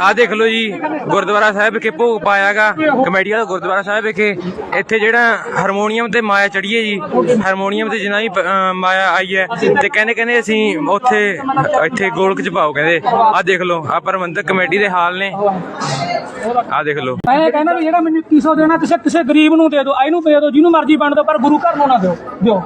ਆ ਦੇਖ ਲਓ ਜੀ ਗੁਰਦੁਆਰਾ ਸਾਹਿਬ ਵਿਖੇ ਭੋਗ ਪਾਇਆਗਾ ਕਮੇਟੀ ਵਾਲਾ ਗੁਰਦੁਆਰਾ ਸਾਹਿਬ ਵਿਖੇ। ਇੱਥੇ ਜਿਹੜਾ ਹਾਰਮੋਨੀਅਮ ਤੇ ਮਾਇਆ ਚੜੀਏ ਜੀ ਹਾਰਮੋਨੀਅਮ ਤੇ ਜਿੰਨਾ ਵੀ ਅਹ ਮਾਇਆ ਆਈ ਹੈ ਤੇ ਕਹਿੰਦੇ ਕਹਿੰਦੇ ਅਸੀਂ ਉੱਥੇ ਇੱਥੇ ਗੋਲਕ ਚ ਪਾਓ ਕਹਿੰਦੇ। ਆ ਦੇਖ ਲਓ ਆ ਪ੍ਰਬੰਧਕ ਕਮੇਟੀ ਦੇ ਹਾਲ ਨੇ। ਆ ਦੇਖ ਲਓ। ਮੈਂ ਕਹਿੰਦਾ ਵੀ ਜਿਹੜਾ ਮੈਨੂੰ 2100 ਦੇਣਾ ਕਿਸੇ ਕਿਸੇ ਗਰੀਬ ਨੂੰ ਦੇ ਦਿਓ ਇਹਨੂੰ ਦੇ ਦਿਓ ਜਿਹਨੂੰ ਮਰਜ਼ੀ ਵੰਡ ਦਿਓ ਪਰ ਗੁਰੂ ਘਰ ਨੂੰ ਨਾ ਦਿਓ ਦਿਓ।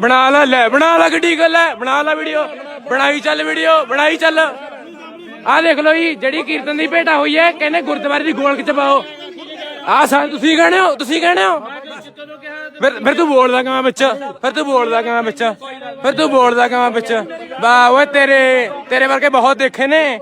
ਬਣਾ ਲੈ ਲੈ ਬਣਾ ਲੈ ਗੱਡੀ ਗੱਲ ਹੈ ਬਣਾ ਲੈ ਵੀਡੀਓ ਬਣਾਈ ਚੱਲ ਵੀਡੀਓ ਬਣਾਈ ਚੱਲ। ਆ ਦੇਖ ਲਓ ਜੀ ਜਿਹੜੀ ਕੀਰਤਨ ਦੀ ਭੇਟਾ ਹੋਈ ਹੈ ਕਹਿੰਦੇ ਗੁਰਦੁਆਰੇ ਦੀ ਗੋਲਕ ਚ ਪਾਓ। ਆ ਸਾ ਤੁਸੀਂ ਕਹਣੇ ਹੋ ਤੁਸੀਂ ਕਹਣੇ ਹੋ? ਫਿਰ ਫਿਰ ਤੂੰ ਬੋਲਦਾ ਕਿਵੇਂ ਵਿੱਚ? ਫਿਰ ਤੂੰ ਬੋਲਦਾ ਕਿਵੇਂ ਵਿੱਚ? ਫਿਰ ਤੂੰ ਬੋਲਦਾ ਕਿਵੇਂ ਵਿੱਚ? ਵਾਹ ਓਏ ਤੇਰੇ ਤੇਰੇ ਵਰਗੇ ਬਹੁਤ ਦੇਖੇ ਨੇ।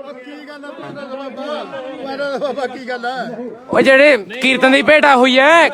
ਬਾਬਾ ਕੀ ਗੱਲ ਹੈ ਉਹ ਜਿਹੜੇ ਕੀਰਤਨ ਦੀ ਭੇਟਾ ਹੋਈ ਐ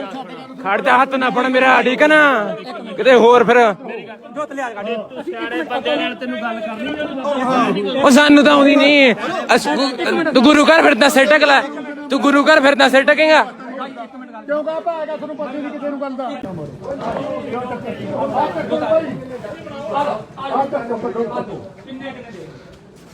ਖੜ ਜਾ ਹੱਥ ਨਾ ਫੜ ਮੇਰਾ ਠੀਕ ਹੈ ਨਾ? ਕਿਤੇ ਹੋਰ ਫਿਰ। ਉਹ ਸਾਨੂੰ ਤਾਂ ਆਉਂਦੀ ਨਹੀਂ। ਅਸ- ਤੂੰ ਗੁਰੂ ਘਰ ਫਿਰਦਾ ਸਿਰ ਢੱਕ ਲੈ ਤੂੰ ਗੁਰੂ ਘਰ ਫਿਰਦਾ ਸਿਰ ਟਕੇਗਾ ਕਿਉਂ ਬਾਬਾ ਹੈਗਾ ਤੁਹਾਨੂੰ ਪਤਾ ਨਹੀਂ ਕਿਸੇ ਨੂੰ ਗੱਲ ਦਾ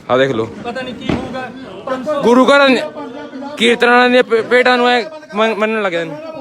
ਆ ਦੇਖ ਲੋ ਪਤਾ ਨਹੀਂ ਕੀ ਹੋਊਗਾ ਗੁਰੂ ਘਰ ਕੀਰਤਨਾਂ ਦੀਆਂ ਭੇ- ਭੇਟਾਂ ਨੂੰ ਐ ਮੰਨ- ਮੰਨਣ ਲੱਗ ਜਾਂਦੇ ਨੇ।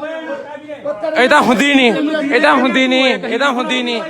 ਇਹ ਤਾਂ ਹੁੰਦੀ ਨਹੀਂ ਇਹ ਤਾਂ ਹੁੰਦੀ ਨਹੀਂ ਇਹ ਤਾਂ ਹੁੰਦੀ ਨਹੀਂ।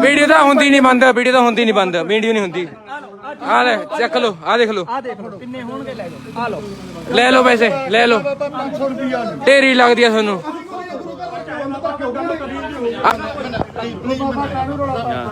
ਵੀਡੀਓ ਤਾਂ ਹੁੰਦੀ ਨਹੀਂ ਬੰਦ ਵੀਡੀਓ ਤਾਂ ਹੁੰਦੀ ਨਹੀਂ ਬੰਦ ਵੀਡੀਓ ਨਹੀਂ ਹੁੰਦੀ। ਆ ਲੈ ਚੱਕ ਲਓ ਆ ਦੇਖ ਲਓ। ਆ ਦੇਖ ਲਓ ਕਿੰਨੇ ਹੋਣਗੇ ਲੈ ਲਓ ਆ ਲਓ ਲੈ ਲਓ ਪੈਸੇ ਲੈ ਲਓ। ਬਾਬਾ 500 ਰੁਪਿਆ ਨਹੀਂ ਢੇਰੀ ਲੱਗਦੀ ਆ ਤੁਹਾਨੂੰ।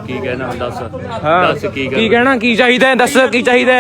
ਕੀ ਕਹਿਣਾ ਹੁਣ ਦੱਸ। ਹਾਂ। ਦੱਸ ਕੀ ਕੀ ਕਹਿਣਾ। ਕੀ ਚਾਹੀਦਾ? ਦੱਸ ਕੀ ਚਾਹੀਦਾ?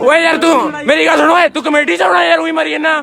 ਓਏ ਯਾਰ ਤੂੰ ਮੇਰੀ ਗੱਲ ਸੁਣ ਓਏ ਤੂੰ ਕਮੇਟੀ ਚ ਆਉਣਾ ਯਾਰ ਉਹੀ ਮਰੀ ਜੰਨਾ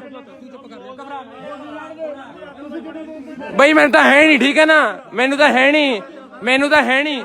ਬਈ, ਮੈਨੂੰ ਤਾਂ ਹੈ ਨਹੀਂ, ਠੀਕ ਹੈ ਨਾ? ਮੈਨੂੰ ਤਾਂ ਹੈ ਨਹੀਂ, ਮੈਨੂੰ ਤਾਂ ਹੈ ਨਹੀਂ,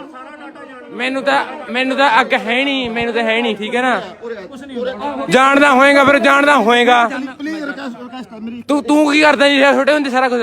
ਮੈਨੂੰ ਤਾਂ ਮੈਨੂੰ ਤਾਂ ਅੱਗ ਹੈ ਨਹੀਂ, ਮੈਨੂੰ ਤਾਂ ਹੈ ਨਹੀਂ, ਠੀਕ ਹੈ ਨਾ? ਜਾਣਦਾ ਹੋਏਗਾ ਫਿਰ, ਜਾਣਦਾ ਹੋਏਗਾ। ਤੂੰ ਤੂੰ ਕੀ ਕਰਦਾ ਜੀ ਛੋਟੇ ਹੁੰਦੇ ਸਾਰਾ ਕੁਝ?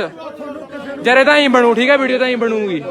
ਜਰੇ ਤਾਂ ਹੀ ਬਣੂ, ਠੀਕ ਹੈ, ਵੀਡੀਓ ਤਾਂ ਹੀ ਬਣੂਗੀ।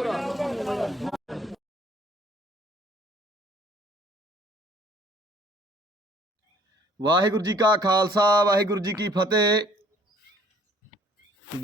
ਵਾਹਿਗੁਰੂ ਜੀ ਕਾ ਖਾਲਸਾ, ਵਾਹਿਗੁਰੂ ਜੀ ਕੀ ਫਤਿਹ।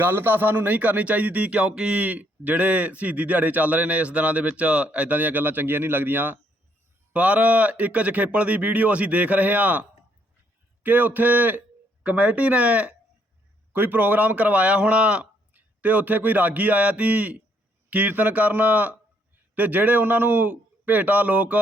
ਗੱਲ ਤਾਂ ਸਾਨੂੰ ਨਹੀਂ ਕਰਨੀ ਚਾਹੀਦੀ ਸੀ ਕਿਉਂਕਿ ਜਿਹੜੇ ਸ਼ਹੀਦੀ ਦਿਹਾੜੇ ਚੱਲ ਰਹੇ ਨੇ ਇਸ ਦਿਨਾਂ ਦੇ ਵਿੱਚ ਐਦਾਂ ਦੀਆਂ ਗੱਲਾਂ ਚੰਗੀਆਂ ਨਹੀਂ ਲੱਗਦੀਆਂ। ਪਰ ਇੱਕ ਜਖੇਪਲ ਦੀ ਵੀਡੀਓ ਅਸੀਂ ਦੇਖ ਰਹੇ ਹਾਂ ਕਿ ਉੱਥੇ ਕਮੇਟੀ ਨੇ ਕੋਈ ਪ੍ਰੋਗਰਾਮ ਕਰਵਾਇਆ ਹੋਣਾ ਤੇ ਉੱਥੇ ਕੋਈ ਰਾਗੀ ਆਇਆ ਤੀ ਕੀਰਤਨ ਕਰਨ ਤੇ ਜਿਹੜੇ ਉਹਨਾਂ ਨੂੰ ਭੇਟਾ ਲੋਕ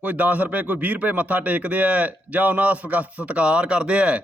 ਕੋਈ 10 ਰੁਪਏ, ਕੋਈ 20 ਰੁਪਏ ਮੱਥਾ ਟੇਕਦੇ ਐ ਜਾਂ ਉਹਨਾਂ ਦਾ ਸਤਿਕਾ- ਸਤਿਕਾਰ ਕਰਦੇ ਐ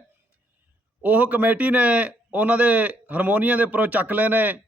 ਉਹ ਕਮੇਟੀ ਨੇ ਉਹਨਾਂ ਦੇ ਹਾਰਮੋਨੀਅਮ ਦੇ ਉੱਪਰੋਂ ਚੱਕ ਲਏ ਨੇ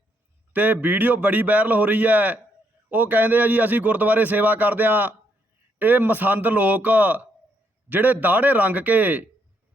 ਤੇ ਵੀਡੀਓ ਬੜੀ ਵਾਇਰਲ ਹੋ ਰਹੀ ਹੈ। ਉਹ ਕਹਿੰਦੇ ਆ ਜੀ, ਅਸੀਂ ਗੁਰਦੁਆਰੇ ਸੇਵਾ ਕਰਦੇ ਆ ਇਹ ਮਸੰਦ ਲੋਕ ਜਿਹੜੇ ਦਾੜੇ ਰੰਗ ਕੇ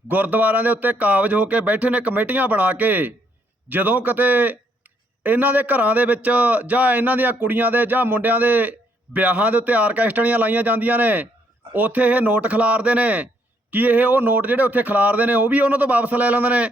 ਗੁਰਦੁਆਰਿਆਂ ਦੇ ਉੱਤੇ ਕਾਬਜ ਹੋ ਕੇ ਬੈਠੇ ਨੇ, ਕਮੇਟੀਆਂ ਬਣਾ ਕੇ, ਜਦੋਂ ਕਿਤੇ ਇਹਨਾਂ ਦੇ ਘਰਾਂ ਦੇ ਵਿੱਚ ਜਾਂ ਇਹਨਾਂ ਦੀਆਂ ਕੁੜੀਆਂ ਦੇ ਜਾਂ ਮੁੰਡਿਆਂ ਦੇ ਵਿਆਹਾਂ ਦੇ ਉੱਤੇ ਆਰਕੈਸਟਰੀਆਂ ਲਾਈਆਂ ਜਾਂਦੀਆਂ ਨੇ, ਉੱਥੇ ਇਹ ਨੋਟ ਖਿਲਾਰਦੇ ਨੇ ਕਿ ਇਹ ਉਹ ਨੋਟ ਜਿਹੜੇ ਉੱਥੇ ਖਿਲਾਰਦੇ ਨੇ, ਉਹ ਵੀ ਉਹਨਾਂ ਤੋਂ ਵਾਪਸ ਲੈ ਲੈਂਦੇ ਨੇ।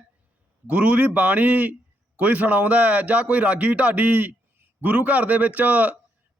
ਗੁਰੂ ਦੀ ਬਾਣੀ ਕੋਈ ਸੁਣਾਉਂਦਾ ਹੈ ਜਾਂ ਕੋਈ ਰਾਗੀ ਢਾਡੀ ਗੁਰੂ ਘਰ ਦੇ ਵਿੱਚ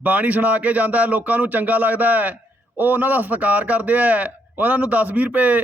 ਬਾਣੀ ਸੁਣਾ ਕੇ ਜਾਂਦਾ ਹੈ, ਲੋਕਾਂ ਨੂੰ ਚੰਗਾ ਲੱਗਦਾ ਹੈ, ਉਹ ਉਹਨਾਂ ਦਾ ਸਤਿਕਾਰ ਕਰਦੇ ਹੈ, ਉਹਨਾਂ ਨੂੰ 10-20 ਰੁਪਏ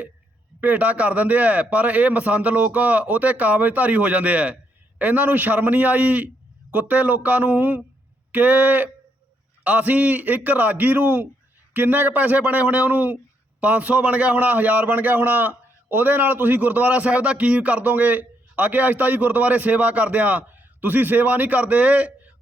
ਭੇਟਾ ਕਰ ਦਿੰਦੇ ਆ ਪਰ ਇਹ ਮਸੰਦ ਲੋਕ ਉਹ ਤੇ ਕਾਬਜਧਾਰੀ ਹੋ ਜਾਂਦੇ ਆ ਇਹਨਾਂ ਨੂੰ ਸ਼ਰਮ ਨਹੀਂ ਆਈ ਕੁੱਤੇ ਲੋਕਾਂ ਨੂੰ ਕਿ ਅਸੀਂ ਇੱਕ ਰਾਗੀ ਨੂੰ ਕਿੰਨੇ ਕ ਪੈਸੇ ਬਣੇ ਹੋਣੇ ਉਹਨੂੰ? 500 ਬਣ ਗਿਆ ਹੋਣਾ 1000 ਬਣ ਗਿਆ ਹੋਣਾ, ਉਹਦੇ ਨਾਲ ਤੁਸੀਂ ਗੁਰਦੁਆਰਾ ਸਾਹਿਬ ਦਾ ਕੀ ਕਰ ਦੋਗੇ? ਅੱਗੇ ਅੱਜ ਤਾਂ ਜੀ ਗੁਰਦੁਆਰੇ ਸੇਵਾ ਕਰਦੇ ਆ ਤੁਸੀਂ ਸੇਵਾ ਨਹੀਂ ਕਰਦੇ,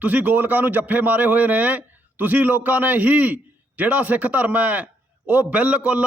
ਤੁਸੀਂ ਗੋਲਕਾਂ ਨੂੰ ਜੱਫੇ ਮਾਰੇ ਹੋਏ ਨੇ। ਤੁਸੀਂ ਲੋਕਾਂ ਨੇ ਹੀ ਜਿਹੜਾ ਸਿੱਖ ਧਰਮ ਹੈ, ਉਹ ਬਿਲਕੁਲ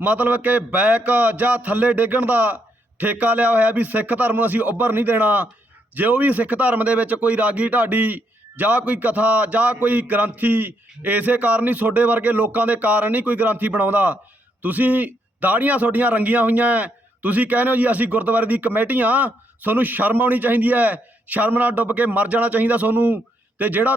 ਮਤਲਬ ਕਿ ਬੈਕ ਜਾਂ ਥੱਲੇ ਡੇਗਣ ਦਾ ਠੇਕਾ ਲਿਆ ਹੋਇਆ ਵੀ ਸਿੱਖ ਧਰਮ ਨੂੰ ਅਸੀਂ ਉੱਭਰ ਨਹੀਂ ਦੇਣਾ। ਜੇ ਉਹ ਵੀ ਸਿੱਖ ਧਰਮ ਦੇ ਵਿੱਚ ਕੋਈ ਰਾਗੀ ਢਾਡੀ ਜਾਂ ਕੋਈ ਕਥਾ ਜਾਂ ਕੋਈ ਗ੍ਰੰਥੀ, ਇਸੇ ਕਾਰਨ ਹੀ ਤੁਹਾਡੇ ਵਰਗੇ ਲੋਕਾਂ ਦੇ ਕਾਰਨ ਹੀ ਕੋਈ ਗ੍ਰੰਥੀ ਬਣਾਉਂਦਾ। ਤੁਸੀਂ ਦਾੜੀਆਂ ਤੁਹਾਡੀਆਂ ਰੰਗੀਆਂ ਹੋਈਆਂ ਤੁਸੀਂ ਕਹਿੰਦੇ ਹੋ ਜੀ, ਅਸੀਂ ਗੁਰਦੁਆਰੇ ਦੀ ਕਮੇਟੀ ਹਾਂ ਤੁਹਾਨੂੰ ਸ਼ਰਮ ਆਉਣੀ ਚਾਹੀਦੀ ਹੈ, ਸ਼ਰਮ ਨਾਲ ਡੁੱਬ ਕੇ ਮਰ ਜਾਣਾ ਚਾਹੀਦਾ ਤੁਹਾਨੂੰ, ਤੇ ਜਿਹੜਾ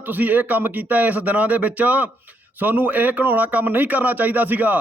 ਤੁਸੀਂ ਇਹ ਕੰਮ ਕੀਤਾ ਇਸ ਦਿਨਾਂ ਦੇ ਵਿੱਚ, ਤੁਹਾਨੂੰ ਇਹ ਘਣਾਉਣਾ ਕੰਮ ਨਹੀਂ ਕਰਨਾ ਚਾਹੀਦਾ ਸੀਗਾ।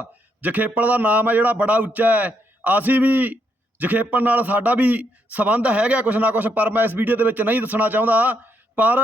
ਜਖੇਪੜ ਦਾ ਨਾਮ ਹੈ ਜਿਹੜਾ ਬੜਾ ਉੱਚਾ ਹੈ, ਅਸੀਂ ਵੀ ਜਖੇਪਲ ਨਾਲ ਸਾਡਾ ਵੀ ਸਬੰਧ ਹੈਗਾ ਕੁਛ ਨਾ ਕੁਛ, ਪਰ ਮੈਂ ਇਸ ਵੀਡੀਓ ਦੇ ਵਿੱਚ ਨਹੀਂ ਦੱਸਣਾ ਚਾਹੁੰਦਾ, ਪਰ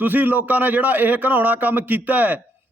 ਤੁਸੀਂ ਲੋਕਾਂ ਨੇ ਜਿਹੜਾ ਇਹ ਘਣਾਉਣਾ ਕੰਮ ਕੀਤਾ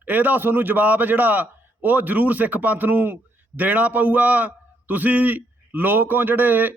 ਇਹਦਾ ਤੁਹਾਨੂੰ ਜਵਾਬ ਜਿਹੜਾ ਉਹ ਜ਼ਰੂਰ ਸਿੱਖ ਪੰਥ ਨੂੰ ਦੇਣਾ ਪਊਗਾ। ਤੁਸੀਂ ਲੋਕ ਹੋ ਜਿਹੜੇ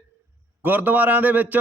ਗੁਰਦੁਆਰਿਆਂ ਦੇ ਵਿੱਚ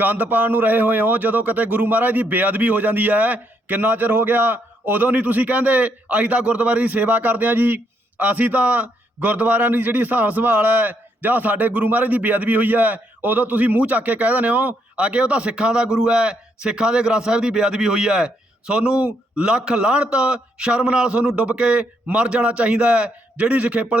ਗੰਦ ਪਾਣ ਨੂੰ ਰਹੇ ਹੋਏ ਹੋ, ਜਦੋਂ ਕਿਤੇ ਗੁਰੂ ਮਹਾਰਾਜ ਦੀ ਬੇਅਦਬੀ ਹੋ ਜਾਂਦੀ ਹੈ, ਕਿੰਨਾ ਚਿਰ ਹੋ ਗਿਆ? ਉਦੋਂ ਨਹੀਂ ਤੁਸੀਂ ਕਹਿੰਦੇ, ਅਸੀਂ ਤਾਂ ਗੁਰਦੁਆਰੇ ਦੀ ਸੇਵਾ ਕਰਦੇ ਹਾਂ ਜੀ। ਅਸੀਂ ਤਾਂ ਗੁਰਦੁਆਰਿਆਂ ਦੀ ਜਿਹੜੀ ਹਿਸਾਬ ਸੰਭਾਲ ਹੈ, ਜਾਂ ਸਾਡੇ ਗੁਰੂ ਮਹਾਰਾਜ ਦੀ ਬੇਅਦਬੀ ਹੋਈ ਹੈ, ਉਦੋਂ ਤੁਸੀਂ ਮੂੰਹ ਚੱਕ ਕੇ ਕਹਿ ਦਿੰਦੇ ਹੋ, ਅੱਗੇ ਉਹ ਤਾਂ ਸਿੱਖਾਂ ਦਾ ਗੁਰੂ ਹੈ, ਸਿੱਖਾਂ ਦੇ ਗ੍ਰੰਥ ਸਾਹਿਬ ਦੀ ਬੇਅਦਬੀ ਹੋਈ ਹੈ। ਤੁਹਾਨੂੰ ਲੱਖ ਲਾਹਣਤ ਸ਼ਰਮ ਨਾਲ ਤੁਹਾਨੂੰ ਡੁੱਬ ਕੇ ਮਰ ਜਾਣਾ ਚਾਹੀਦਾ ਹੈ। ਜਿਹੜੀ ਜਖੇਪੜ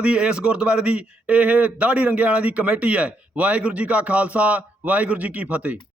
ਦੀ ਇਸ ਗੁਰਦੁਆਰੇ ਦੀ, ਇਹ ਦਾੜੀ ਰੰਗਿਆਣਾ ਦੀ ਕਮੇਟੀ ਹੈ। ਵਾਹਿਗੁਰੂ ਜੀ ਕਾ ਖਾਲਸਾ, ਵਾਹਿਗੁਰੂ ਜੀ ਕੀ ਫਤਿਹ।